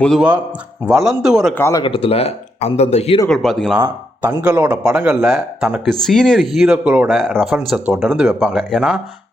பொதுவாக வளர்ந்து வர காலகட்டத்தில் அந்தந்த ஹீரோக்கள் பார்த்தீங்கன்னா தங்களோட படங்களில் தனக்கு சீனியர் ஹீரோக்களோட ரெஃபரன்ஸை தொடர்ந்து வைப்பாங்க. ஏன்னா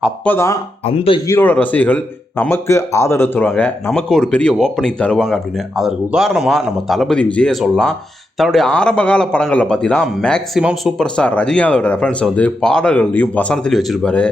அப்போ தான் அந்த ஹீரோட ரசிகர்கள் நமக்கு ஆதரவு தருவாங்க நமக்கு ஒரு பெரிய ஓப்பனிங் தருவாங்க அப்படின்னு. அதற்கு உதாரணமாக நம்ம தளபதி விஜயை சொல்லலாம். தன்னுடைய ஆரம்பகால படங்களில் பார்த்தீங்கன்னா மேக்ஸிமம் சூப்பர் ஸ்டார் ரஜினிகாந்தோட ரெஃபரன்ஸை வந்து பாடல்கள்லையும் வசனத்துலையும் வச்சுருப்பாரு.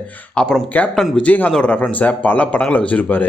அப்புறம் கேப்டன் விஜயகாந்தோட ரெஃபரன்ஸை பல படங்களில் வச்சுருப்பாரு.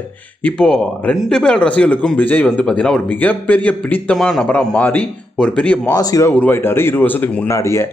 இப்போது ரெண்டு பேர் ரசிகர்களுக்கும் விஜய் வந்து பார்த்திங்கன்னா ஒரு மிகப்பெரிய பிடித்தமான நபராக மாறி ஒரு பெரிய மாசிலாக உருவாயிட்டார் இருபது வருஷத்துக்கு முன்னாடியே.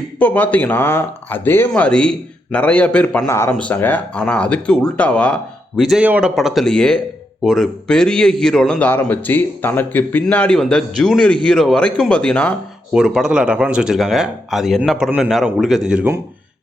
இப்போ பார்த்தீங்கன்னா அதே மாதிரி நிறைய பேர் பண்ண ஆரம்பிச்சிட்டாங்க. ஆனால் அதுக்கு உல்டாவா விஜயோட படத்துலேயே ஒரு பெரிய ஹீரோலேருந்து ஆரம்பித்து தனக்கு பின்னாடி வந்த ஜூனியர் ஹீரோ வரைக்கும் பார்த்தீங்கன்னா ஒரு படத்தில் ரெஃபரன்ஸ் வச்சுருக்காங்க. அது என்ன படம்னு நேரம் உங்களுக்கு தெரிஞ்சிருக்கும்.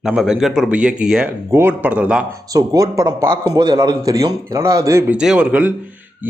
நம்ம வெங்கட் பிரபு இயக்கிய கோட் படத்தில் தான். ஸோ கோட் படம் பார்க்கும்போது எல்லாருக்கும் தெரியும். என்னடா அது விஜய் அவர்கள்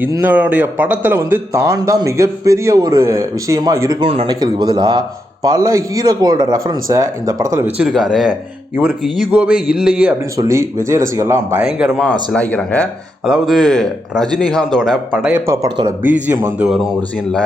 என்னுடைய படத்தில் வந்து தான் தான் மிகப்பெரிய ஒரு விஷயமாக இருக்கணும்னு நினைக்கிறதுக்கு பதிலாக பல ஹீரோக்களோட ரெஃபரன்ஸை இந்த படத்தில் வச்சுருக்காரு. இவருக்கு ஈகோவே இல்லையே அப்படின்னு சொல்லி விஜய் ரசிகர்லாம் பயங்கரமாக சிலாய்க்கிறாங்க. அதாவது ரஜினிகாந்தோட படையப்ப படத்தோட பிஜிஎம் வந்து வரும் ஒரு சீனில்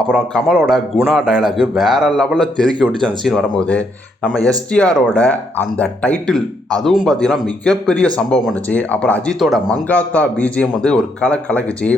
அப்புறம் கமலோட குணா டயலாகு வேறு லெவலில் தெருக்கி விட்டுச்சு அந்த சீன் வரும்போது நம்ம எஸ்டிஆரோட அந்த டைட்டில் அதுவும் பார்த்திங்கன்னா மிகப்பெரிய சம்பவம் பண்ணுச்சு. அப்புறம் அஜித்தோட மங்காத்தா பிஜிஎம் வந்து ஒரு கலை கலக்குச்சு.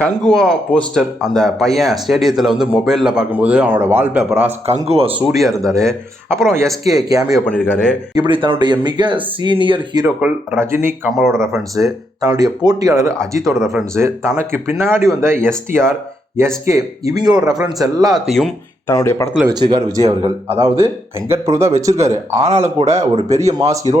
கங்குவா போஸ்டர் அந்த பையன் ஸ்டேடியத்தில் வந்து மொபைலில் பார்க்கும்போது அவனோட வால்பேப்பராக கங்குவா சூர்யா இருந்தார். அப்புறம் எஸ்கே கேமியோ பண்ணியிருக்காரு இப்படி தன்னுடைய மிக சீனியர் ஹீரோக்கள் ரஜினி கமலோட ரெஃபரன்ஸு தன்னுடைய போட்டியாளர் அஜித்தோட ரெஃபரன்ஸு தனக்கு பின்னாடி வந்த எஸ்டிஆர் எஸ்கே இவங்களோட ரெஃபரன்ஸ் எல்லாத்தையும் தன்னுடைய படத்தில் வச்சிருக்காரு விஜய் அவர்கள். அதாவது வெங்கட் பிரபு தான் வச்சிருக்காரு. ஆனாலும் கூட ஒரு பெரிய மாஸ் ஹீரோ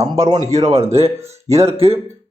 நம்பர் ஒன் ஹீரோவாக இருந்து இதற்கு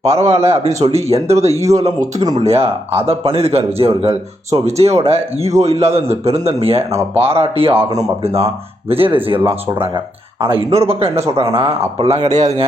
பரவாயில்ல அப்படின்னு சொல்லி எந்தவித ஈகோ இல்லாமல் ஒத்துக்கணும் இல்லையா? அதை பண்ணியிருக்கார் விஜய் அவர்கள். ஸோ விஜயோட ஈகோ இல்லாத இந்த பெருந்தன்மையை நம்ம பாராட்டியே ஆகணும் அப்படின்னு தான் விஜய் ரசிகர்லாம் சொல்கிறாங்க ஆனால் இன்னொரு பக்கம் என்ன சொல்கிறாங்கன்னா அப்படிலாம் கிடையாதுங்க.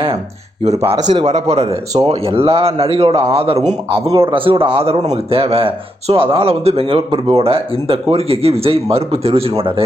இவர் இப்போ அரசியலுக்கு வர போகிறாரு ஸோ எல்லா நடிகரோட ஆதரவும் அவங்களோட ரசிகரோட ஆதரவும் நமக்கு தேவை. ஸோ அதனால் வந்து வெங்கட் பிரபுவோட இந்த கோரிக்கைக்கு விஜய் மறுப்பு தெரிவிச்சிக்க மாட்டார்.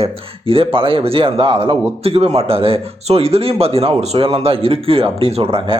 இதே பழைய விஜயாக இருந்தால் அதெல்லாம் ஒத்துக்கவே மாட்டார். ஸோ இதுலேயும் பார்த்தீங்கன்னா ஒரு சுயலம் தான் இருக்குது அப்படின்னு சொல்கிறாங்க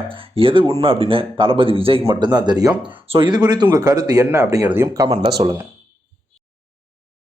எது உண்மை அப்படின்னு தளபதி விஜய்க்கு மட்டும்தான் தெரியும். ஸோ இது குறித்து உங்கள் கருத்து என்ன அப்படிங்கிறதையும் கமெண்ட்டில் சொல்லுங்கள்